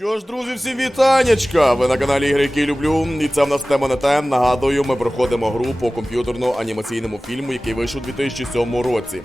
Що ж, друзі, всім вітанечка! Ви на каналі Ігри, люблю. І це в нас тема не те. Нагадую, ми проходимо гру по комп'ютерно-анімаційному фільму, який вийшов у 2007 році.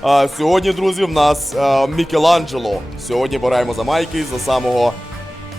А сьогодні, друзі, в нас а, Мікеланджело. Сьогодні граємо за Майки, за самого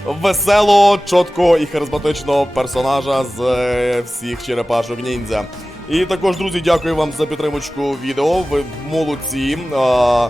веселого, чіткого і харизматичного персонажа з е, всіх черепашок ніндзя. І також, друзі, дякую вам за підтримочку відео. Ви молодці. А,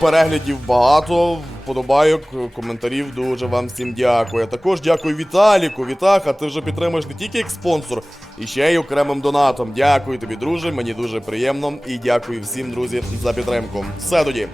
переглядів багато, вподобайок, коментарів. Дуже вам всім дякую. Також дякую Віталіку. Вітаха, ти вже підтримуєш не тільки як спонсор, і ще й окремим донатом. Дякую тобі, друже. Мені дуже приємно. І дякую всім, друзі, за підтримку. Все тоді.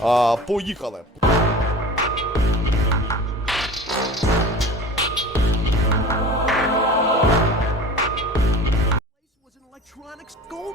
А, поїхали.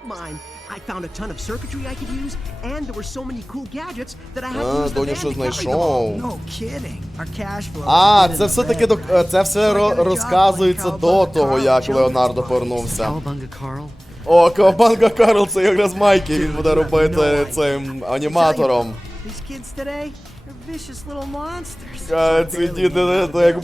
mine. I found a ton of circuitry I could use, and there were so many cool gadgets that I had to use the Доня van що to carry them all. знайшов. No kidding. Our cash flow. А, is це все таки до це все ро- розказується до того, як Леонардо повернувся. Cowabunga Carl. О, Кавабанга Карл, це якраз Майкі. Він буде робити цим аніматором. These kids today, they're vicious little monsters. А, ці діти то як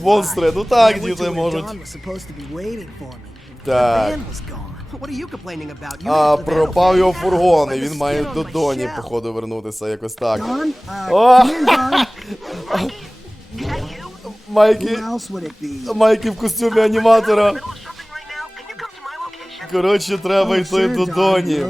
монстри. Ну так, діти можуть. Dawn was supposed to be waiting for me. The Так. van was gone. А пропав його фургон, і він має до Доні, походу, вернутися якось так. Uh, Oh. it be? Майкі в костюмі аніматора. Коротше, треба Oh, йти до. Доні.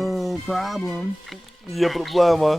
Є проблема.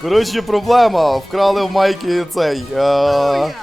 Коротше, проблема. Вкрали в Майкі цей. Е,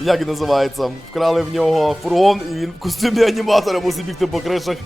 як називається? Вкрали в нього фургон, і він в костюмі аніматора мусить бігти по кришах,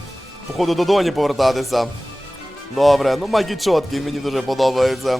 походу до Доні повертатися. Добре, ну Майкі чіткий, мені дуже подобається.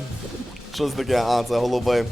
Що це таке? А, це голуби.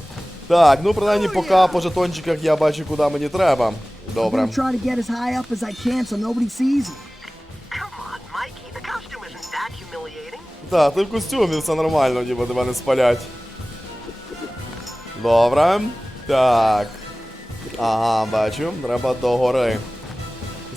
Так, ну принаймні поки по жетончиках я бачу, куди мені треба. Добре. Так, ти в костюмі, все нормально, ніби тебе не спалять. Добре. Так. Ага, бачу. Треба до гори.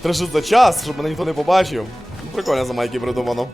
Треба за час, щоб мене ніхто не побачив. Ну, Прикольно за майки придумано.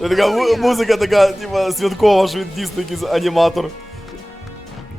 Це Така му- музика така, типа, святкова, що він дійсно якийсь аніматор.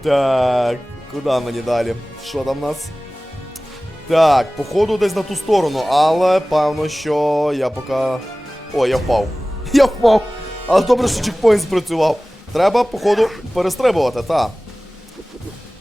Так, куди мені далі? Що там в нас? Так, походу десь на ту сторону, але певно, що я поки. О, я впав. Я впав. Але добре, що чекпоінт спрацював. Треба, походу, перестрибувати, та.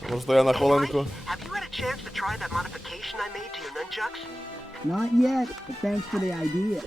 Просто я на хвилинку. Not yet, but thanks for the idea.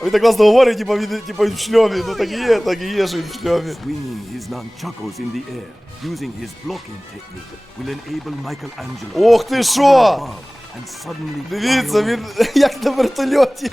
А Він так класно говорить, типа він, типа, він в шльомі. Ну так і є, так і є, що він в шльомі. Swinging his nunchuckles in the air, using his blocking technique, will enable Michelangelo Ох ти suddenly Дивіться, він як на вертольоті.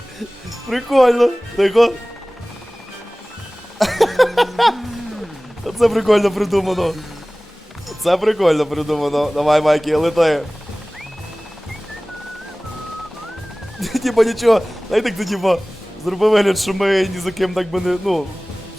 Прикольно. Тихо. Це прикольно придумано. Це прикольно придумано. Давай, Майкі, летай. Типа нічого. Знаєте, як це типа зроби вигляд, що ми ні за ким так би не. Ну.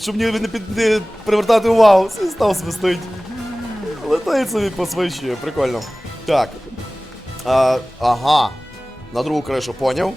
Щоб ні, не, під, не привертати увагу. Все став свистить. Летай собі посвищує, прикольно. Так. А, ага. На другу кришу, поняв?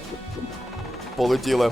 Полетіли.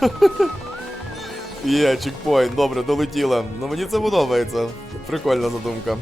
Є, чекпоінт, добре, долетіли. Ну мені це подобається. Прикольна задумка.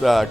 Так.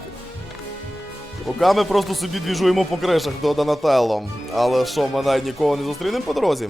Поки ми просто собі двіжуємо по кришах до Донателло. Але що, ми навіть нікого не зустрінемо по дорозі?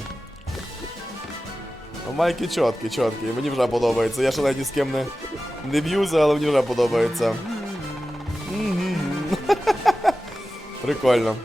Ну, Майки чіткі, чіткі. Мені вже подобається. Я ще навіть ні з ким не, не б'юся, але мені вже подобається. Прикольно.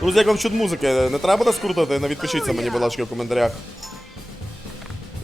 Друзі, як вам чуд музики? Не треба буде скрутити? Не відпишіться мені, будь ласка, в коментарях.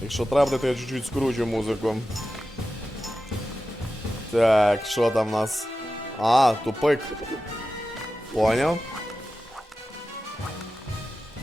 Якщо треба, то я чуть-чуть скручу музику. Так, що там в нас? А, тупик. Поняв.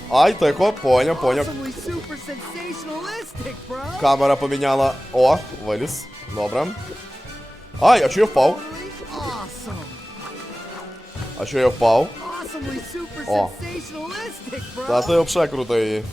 Ай, тихо, поняв, поняв. Sensationalistic, bro. Камера поміняла. О, виліз. Добре. Ай, а чого я впав? А чого я впав? Bro. Та ти взагалі крутий.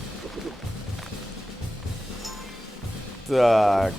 Так.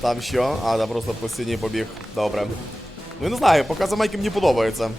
Там що? А, да, просто по стіні побіг. Добре. Ну я не знаю, поки за майки мені подобається.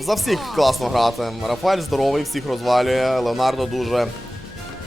За всіх класно грати. Рафаель здоровий, всіх розвалює. Леонардо дуже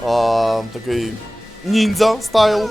а, такий ніндзя стайл.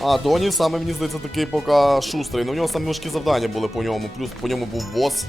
А, Доні саме, мені здається, такий поки шустрий. Ну, у нього самі важкі завдання були по ньому. Плюс по ньому був бос.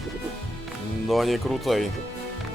Доні крутий.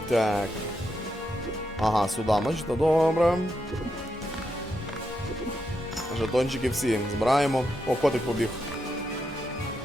Так. Ага, сюди, бачите, добре. Жетончики всі збираємо. О, котик побіг.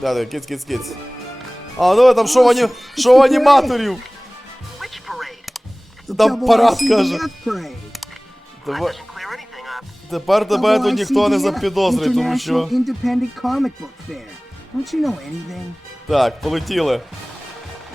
Да, да, киць, киць, киць. А, ну там шоу, ані... шоу аніматорів! Там парад каже. Давай. Тепер тебе тут ніхто не запідозрить, тому що. Так, полетіли.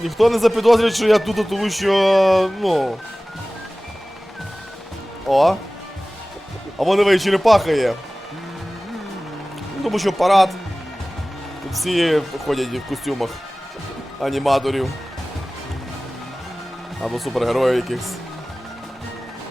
Ніхто не запідозрює, що я тут, тому що. ну. О. А вон диви, черепаха є. Тому що парад. Тут всі ходять в костюмах аніматорів. Або супергероїв якихось.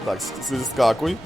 Так, скакуй.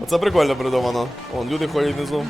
Оце прикольно придумано. Вон, люди ходять внизу.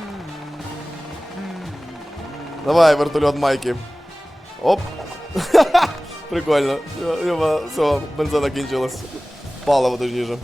Давай, вертольот Майки. Оп. Прикольно. Все, бензина кінчилась. Паливо точніше.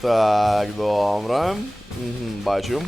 Так, добре. Угу, бачу.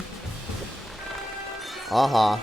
Ага.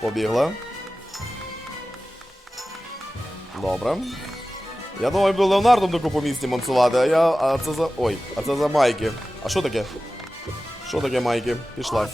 Побігла. Добре. Я думаю, буду Леонардом таку по місті мансувати, а я. А це за. Ой, а це за майки. А що таке? Що таке майки? Пішла.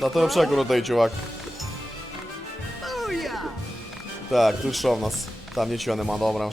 Та ти взагалі крутий, чувак. Так, тут що в нас? Там нічого нема, добре.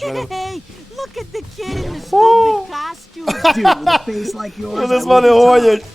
Вони з мене гонять.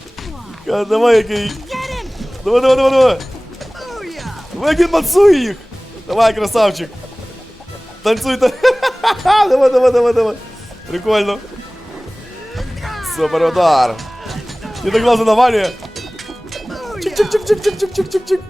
Давай який. Давай, давай, давай, давай. Він мацує їх. Давай, красавчик. Танцуйте. Давай, давай, давай, давай. Прикольно. Супер удар. І так глазу навалює. Чик-чик-чик-чик-чик-чик-чик-чик.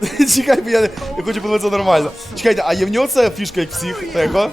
Чекай, я, я хочу подивитися нормально. Чекайте, а є в нього? Тихо.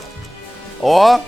О!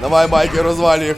Давай, Майки, розвалюй їх.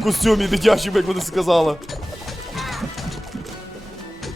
В костюмі дитячому, як вони сказали.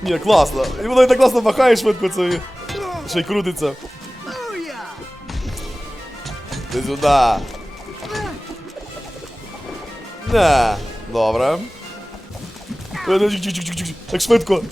Ні, класно. І воно і так класно махає швидко це. Ще й крутиться. Ти сюди. Не. Добре. Ну. Так швидко.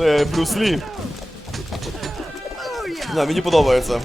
Е, Брюс Лі. Не, мені подобається.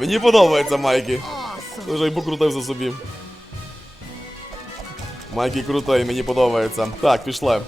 Мені подобається. Awesome! Вже й покрутився собі. Майкі крутий, мені подобається. Так, пішли.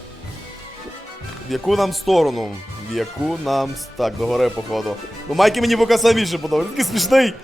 В яку нам сторону? В яку нам. Так, до гори, походу. Ну, Майкі мені поки сам більше подобається. Він такий смішний.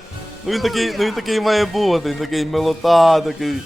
Ну він такий, ну він такий має бути. Він такий милота, такий.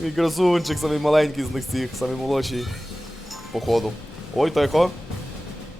Мій красунчик, самий маленький з них цих, самий молодший. Походу. Ой, тихо.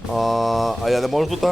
А, а я не можу тут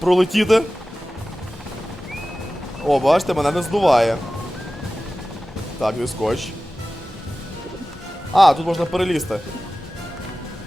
пролетіти. О, бачите, мене не здуває. Так, відскоч. А, тут можна перелізти.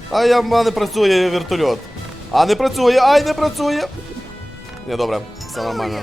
А я в мене працює вертольот. А не працює, ай, не працює. Ні, добре, все нормально.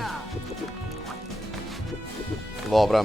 Добре.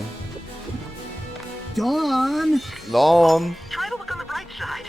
Dawn! Дон. Try to look on the bright side.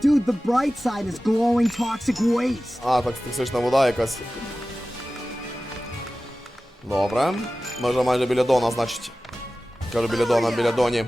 Dude, the bright side is glowing toxic waste. А, так токсична вода якась. Добре. Ми майже біля Дона, значить. Кажу біля Дона, біля Доні.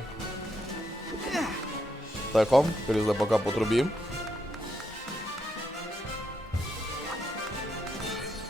Тихо, перейшли поки по трубі.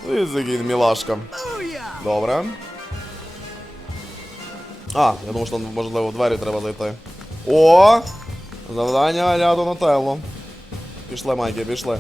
Загін мілашка. Добре. А, я думав, що там, можливо, в двері треба зайти. О! Завдання аля Донателло. Пішли, Майки, пішли.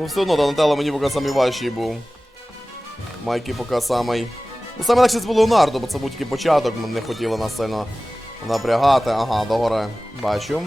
Ну, все одно Донателло мені поки самий важчий був. Майки поки самий. Ну, саме легше це було Леонардо, бо це був тільки початок, ми не хотіли нас сильно напрягати. Ага, догори. Бачу.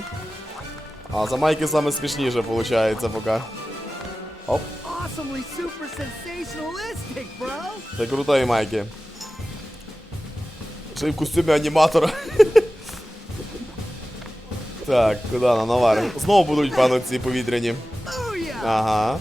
А за Майки саме смішніше виходить поки. Оп. Це крутої майки. Ще й в костюмі аніматора. так, куди на навар? Знову будуть, певно, ці повітряні. Ага.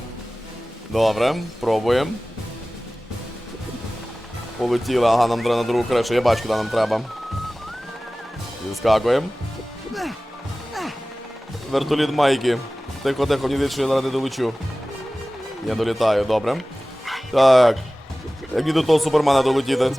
Добре, пробуємо. Полетіли, ага, нам треба на другу кришу. Я бачу, куди нам треба. Зіскакуємо. Вертоліт майки. Тихо, тихо, мені здається, що я зараз не долечу. Я долітаю, добре. Так. Як мені до того супермена долетіти?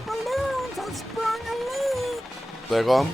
Тихо.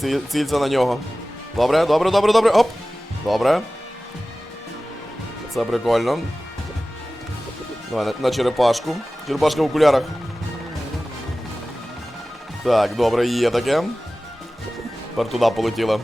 Ці, цільця на нього. Добре, добре, добре, добре. Оп! Добре. Це прикольно. Давай на, на черепашку. Черепашка в окулярах. Так, добре, є таке. Тепер туди полетіла.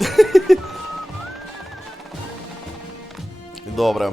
Добре.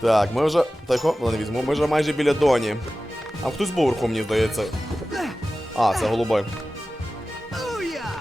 Так, ми вже. Тихо, ладно, візьму. Ми вже майже біля Доні. А хтось був верхом, мені здається. А, це голубой.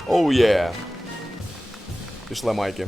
Оу є. Пішли майки.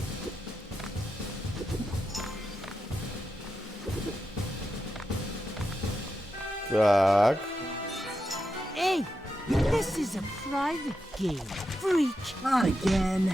Так. Hey, this is a private game. Freak. Again.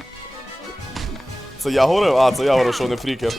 Це я говорив? А, це я говорив, що вони фріки.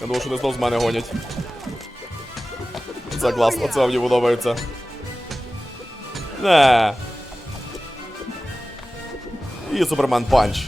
Я думав, що не знов з мене гонять. Це класно, це мені подобається. Не. І Супермен панч.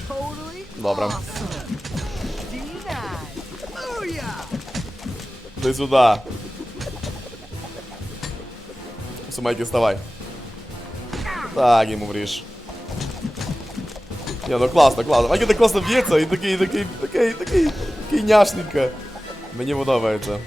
Добре. Іди сюди. Сумайки, вставай. Так, йому вріж. Ні, ну класно, класно. Майки так класно б'ється і такий, такий, такий, такий, такий няшненько. Мені подобається.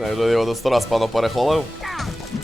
Не вже його до сто раз пану перехвалив.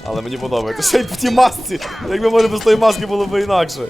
Але мені подобається. Ще й в тій масці. Якби може без тої маски було б інакше.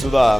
Сюди.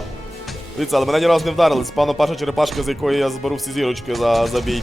Дивіться, але мене ні разу не вдарили. Це пану перша черепашка, з якої я зберу всі зірочки за, за бій.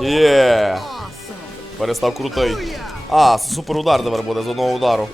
Є. Перестав крутий. А, супер удар тепер буде з одного удару.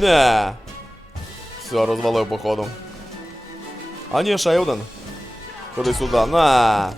Не. Все, розвалив походу. А ні, ще один. Ходи сюди. На.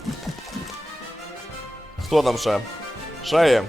Хто там ще? Є.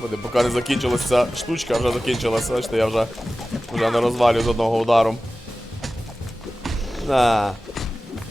Буде, поки не закінчилася ця штучка, вже закінчилася. Бачите, я вже, вже не розвалю з одного удару. На.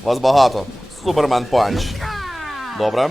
Вас багато. Супермен панч. Добре.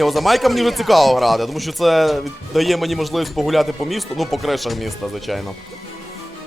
Ні, за Майка мені вже цікаво грати, тому що це дає мені можливість погуляти по місту, ну по кришах міста, звичайно.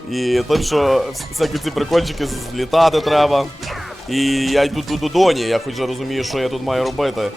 І тим, що всякі ці прикольчики злітати треба. І я йду до Доні, я хоч вже розумію, що я тут маю робити.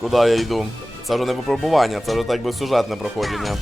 Куди я йду. Це вже не випробування, це вже так би сюжетне проходження.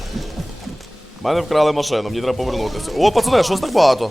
Мене вкрали машину, мені треба повернутися. О, пацани, щось так багато.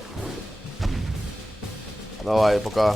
Давай, пока.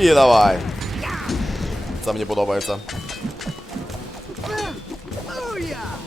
І давай. Це мені подобається.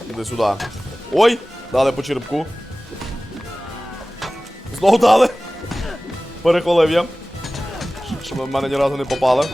Іди сюди. Ой! Дали по черепку. Знову дали. Перехвалив я. Щоб в мене ні разу не попали.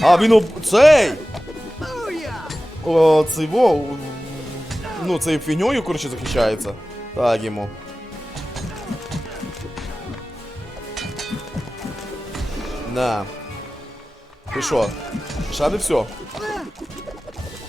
А, він об... цей! О, цей во. Ну, цей фігньою, коротше, захищається. Так йому. На. Ти що? Ще не все.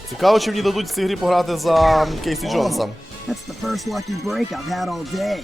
Цікаво, чи мені дадуть в цій грі пограти за Кейсі Джонса.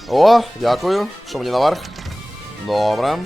О, дякую. Що мені наверх? Добре.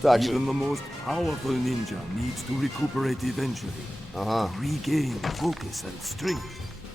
Так, що- Even the most powerful ninja needs to recuperate eventually. ага, Regain focus and strength.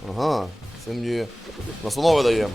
ага. Це мені настанови дає.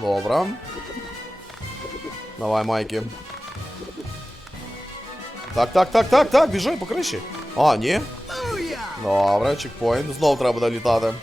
Добре. Давай, Майки. Так, так, так, так, так, біжи по криші. А, ні? Добре, чекпоінт. Знову треба буде літати.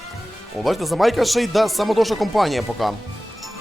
О, бачите, за Майка ще йде саме довша компанія поки.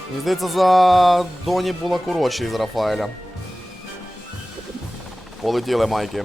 Мені здається, за Доні була коротша із Рафаеля. Полетіли майки.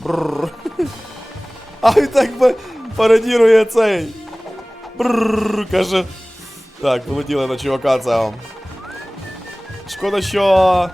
Бррр. А він так пародірує цей. Бррр, каже. Так, полетіли на чувака цього. Шкода, що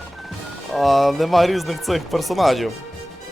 а, нема різних цих персонажів.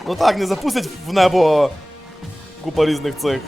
Ну так, не запустять в небо купа різних цих.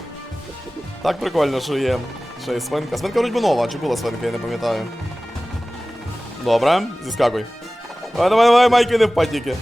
Так прикольно, що є. Ще є свинка. Свинка вроді нова, чи була свинка, я не пам'ятаю. Добре, зіскакуй. Давай, давай, давай, майки, не впадь тільки.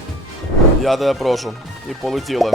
Я тебе прошу. І полетіли.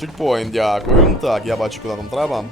Чекпоінт, дякую. Так, я бачу, куди нам треба.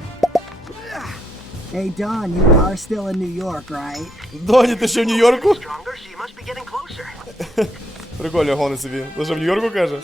Hey, Don, you are still in New York, right? Доні, ти ще в Нью-Йорку? Stronger, so you must be getting closer. Прикольно гони собі. Ти що в Нью-Йорку каже?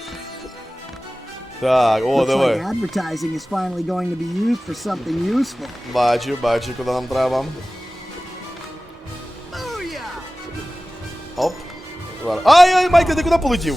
Так, о, Looks like advertising is finally going to be used for something useful. Бачу, бачу, куди нам треба. Оп. Ай, ай, Майка, ти куди полетів?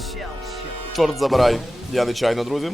Чорт забирай. Я нечайно, друзі.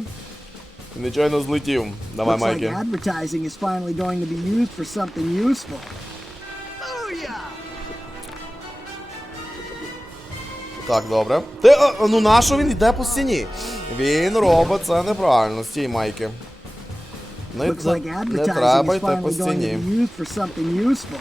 Нечайно злетів. Давай, Майки. advertising is finally going to be used for something useful. Так, добре. Ти, а, ну нащо він йде по стіні? Він робить це неправильно. Стій, Майки. Не, Looks like не, не advertising треба is йти по finally going to стіні. be used for something useful.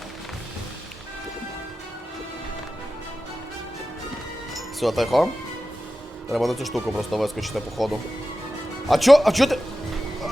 Все, тихо. Треба на цю штуку просто вискочити, походу. А чо, а чо ти.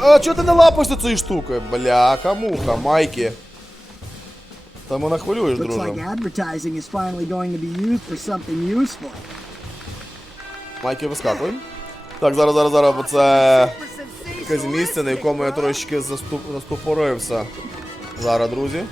А чо ти не лапаєшся цією штукою? Бляха, муха, майки. Та мене хвилюєш, Looks друже. like advertising is finally going to be used for something useful. Майки вискакуй. Так, зараз, зараз, зараз, бо це якесь місце, на якому я трошечки заступ... заступорився. Зараз, друзі.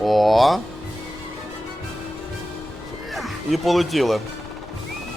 О. І полетіли.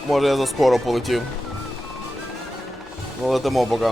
Може я заскоро полетів. Ну, летимо поки.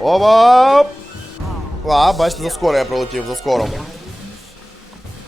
Опа! А, бачите, заскоро я прилетів, заскоро.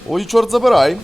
Ой, чорт забирай.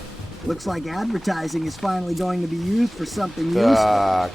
Looks like advertising is finally going to be used for something useful. Так.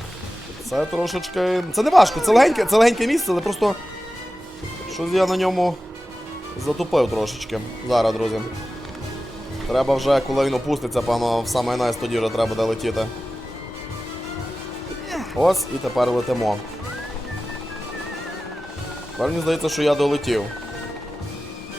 Це трошечки. Це не важко, це легеньке, це легеньке місце, але просто. Щось я на ньому затупив трошечки. Зараз, друзі. Треба вже, коли він опуститься, певно, в саме найс тоді вже треба буде летіти. Ось і тепер летимо. Тепер мені здається, що я долетів.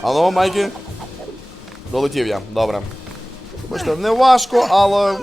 Алло, Майки? Долетів я, добре. Бачите, не важко, але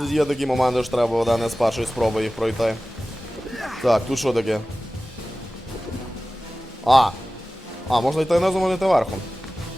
ну, є такі моменти, що треба да, не з першої спроби їх пройти. Так, тут що таке? А! А, можна йти низом, можна йти верхом.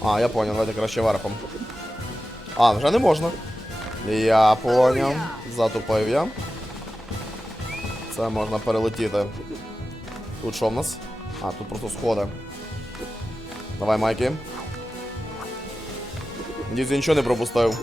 А, я понял, давайте краще верхом. А, вже не можна. Я поняв. Затупив я. Це можна перелетіти. Тут що в нас? А, тут просто сходи. Давай, Майки. Я нічого не пропустив.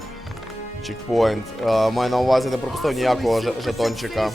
Чекпоінт. Е, маю на увазі не пропустив ніякого же- жетончика.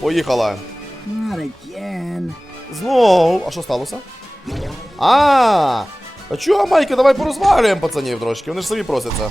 Поїхала. Not again. Знову. А що сталося? А! А чого, Майки, давай порозвалюємо пацанів трошки, вони ж самі просяться.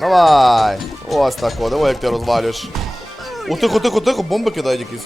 Давай. Ось так, о, давай як ти розвалюєш. О, тихо, тихо, тихо, бомби кидають якісь.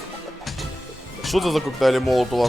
Що це за коктейлі Молотова?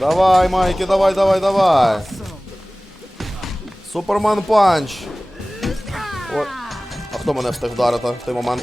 Давай, Майки, давай, давай, давай. Супермен панч. Ой. А хто мене встиг вдарити в той момент?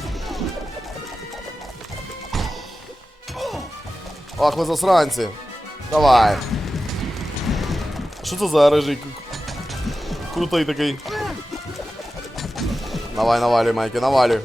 Ах, ви засранці. Давай. Що це за рижий? к- Крутий такий. Давай, навалюй, Майки, навалюй.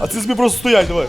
А ці собі просто стоять, давай.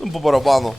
Ну, по барабану.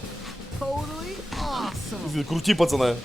Круті пацани.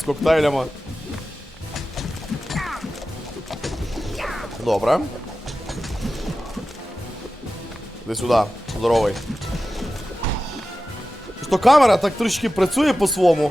З, коктейлями. Добре. Іди сюди, здоровий. Що камера так трішки працює по-своєму.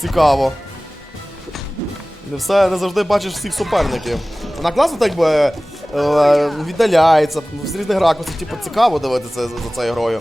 Цікаво. Не все, не завжди бачиш всіх суперників. Вона класно так би е, віддаляється, з різних ракурсів, типу, цікаво дивитися за, цією грою.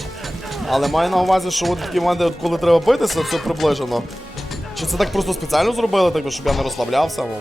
Але маю на увазі, що от такі моменти, от коли треба битися, все приближено. Чи це так просто спеціально зробили, так, щоб я не розслаблявся? Ну.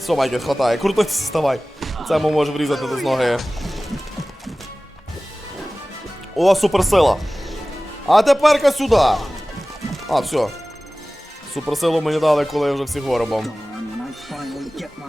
Все, Майкл, хватає. Крутись, вставай. Це ми можемо врізати з ноги. О, суперсила. А тепер-ка сюди. А, все. Суперсилу мені дали, коли я вже всіх виробом.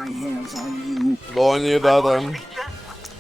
My hands on you, Доні, де там?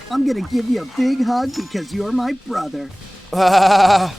I'm gonna give you a big hug because you're my brother.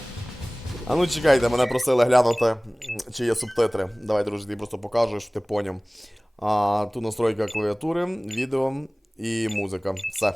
А ну чекайте, мене просили глянути, чи є субтитри. Давай, друзі, просто покажу, щоб ти поняв. А, тут настройка клавіатури, відео і музика. Все.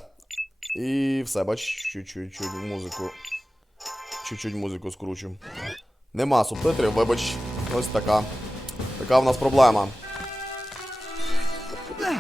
І все, бач, чуть-чуть музику. Чуть-чуть музику скручу. Нема субтитрів, вибач. Ось така. Така в нас проблема.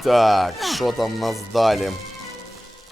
Так, що там нас далі?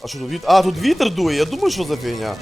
А що тут вітер? А, тут вітер дує, я думаю, що за фігня.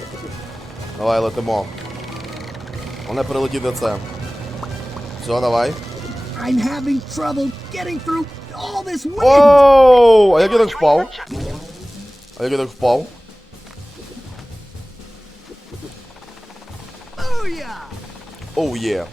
Давай летимо. Вони прилетіти це. Все, давай. I'm having trouble getting through all this wind. Оу! А як я так впав? А як я так впав? Оу є.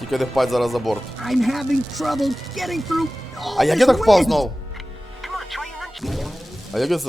Тільки не впадь зараз за борт. I'm having trouble getting through А як я так впав знов? А як я це.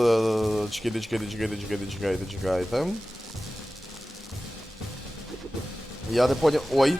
Чекайте, чекайте, чекайте, чекайте, чекайте, чекайте. Я не поняв. Ой.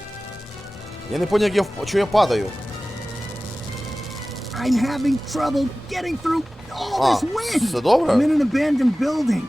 Я не поняв, як я. Чого я падаю? I'm having trouble getting through all this wind. все добре? I'm in an abandoned building.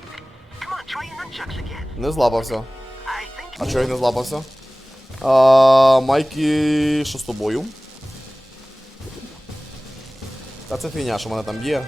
Come on, try your nunchucks again. Не злапався. А чого я не злапався? А, Майки, що з тобою? Та це фігня, що в мене там є.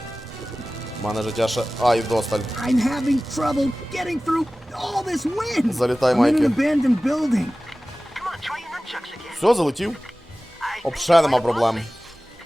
У мене життя ще. Ай, вдосталь. I'm having trouble getting through all this wind. Залітай, I'm in Майки. an abandoned building. Все, залетів? Обше нема проблем.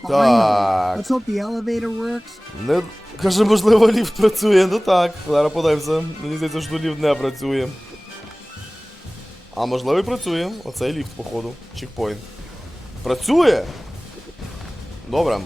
Так. Let's hope the elevator works. Не. Каже, можливо, ліфт працює. Ну так, зараз подивимося. Мені здається, що ліфт не працює. А можливо і працює. Оцей ліфт, походу. Чекпоінт. Працює? Добре.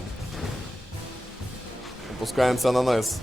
Опускаємося на низ.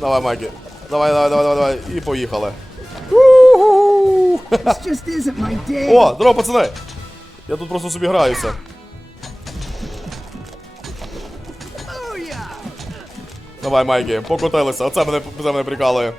Давай, Майки. Давай, давай, давай, давай, давай. І поїхали. О, здорово, пацани! Я тут просто собі граюся. Давай, Майки, покотилися. Оце мене, це мене прикалує.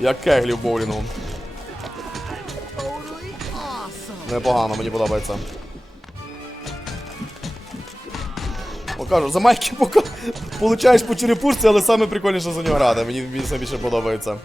Як кеглі в боулінгу. Непогано, мені подобається. О, кажу, за Майки пока получаєш по черепушці, але саме прикольніше за нього грати. Мені, мені це більше подобається.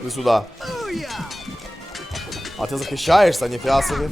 Іди сюди. А ти захищаєшся, ніфіга собі.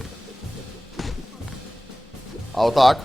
А отак.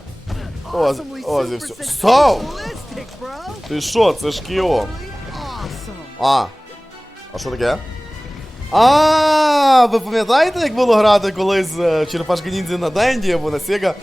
Ось, ось і все. Став! Ти що, це ж Кіо. А. А що таке? А, ви пам'ятаєте, як було грати колись е, в Черепашки Ніндзя на Денді або на Сега?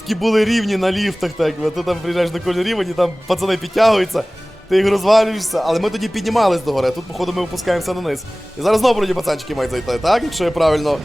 Такі були рівні на ліфтах, так, ти там приїжджаєш на кожен рівень і там пацани підтягуються, ти їх розвалюєшся, але ми тоді піднімались до гори, тут, походу, ми опускаємося на низ. І зараз знову вроді пацанчики мають зайти, так? Якщо я правильно.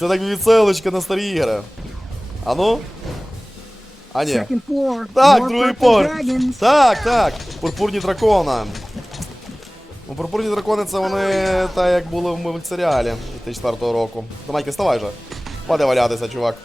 Це так відсилочка на старі ігри. А ну? А ні. Так, другий purple Так, так. Пурпурні дракони. Ну, пурпурні дракони це вони так як були в мультсеріалі 2004 року. Давай, вставай же. Паде валятися, чувак.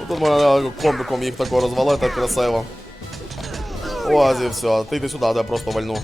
Ну, Тут можна комбиком їх тако розвалити красиво. Ось і все. Ти йди сюди, де я просто вальну.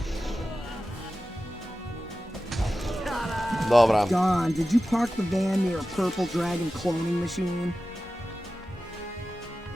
Добре. Don, did you park the van near a purple dragon cloning machine?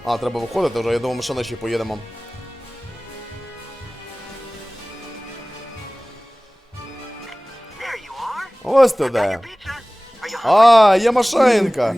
А, треба виходити вже, я думаю, ми ще нижче поїдемо. Ось hungry? А, є машинка.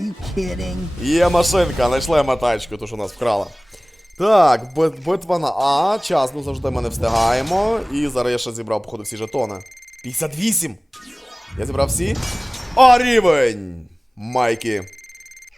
Є машинка, знайшли ми тачку, ту, що нас вкрала. Так, бит- битва на А, час, ну завжди ми не встигаємо. І зараз я ще зібрав, походу, всі жетони. 58! Я зібрав всі. А, рівень! Майки.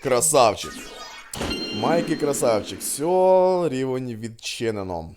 Красавчик. Майки красавчик. Все, рівень відчинено.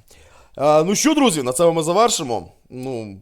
А, ну що, друзі, на цьому ми завершимо. Ну,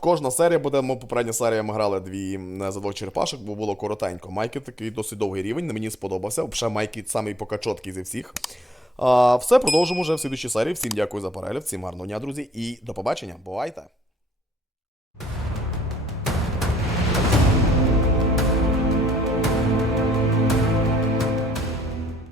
Кожна серія буде, ми попередня серія ми грали дві за двох черепашок, бо було коротенько. Майки такий досить довгий рівень, мені сподобався. Взагалі Майки самий покачоткий зі всіх. А, все, продовжимо вже в слідчій серії. Всім дякую за перегляд, всім гарного дня, друзі, і до побачення. Бувайте!